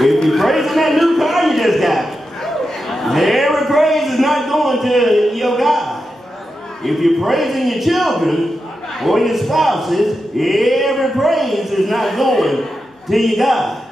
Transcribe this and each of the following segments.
If you're praising that new car you just got, every praise is not going to your God. If you're praising your children or your spouses, every praise is not going to your God.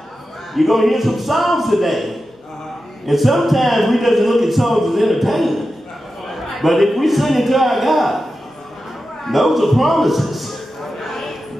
You're going to hear some songs today. And sometimes we just look at songs as entertainment. But if we sing it to our God, those are promises.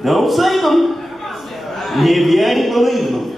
Don't sing them if you ain't believing them.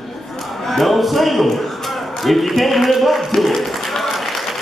Don't sing them if you can't live up to them.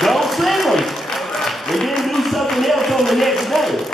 Don't sing them and then do something else on the next day.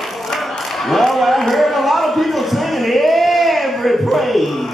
Well, I heard a lot of people singing every praise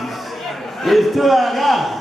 is to our God.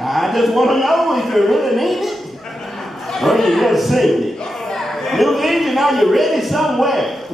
I just want to know if you really mean it or you just sing it. New Vision, are you're ready somewhere?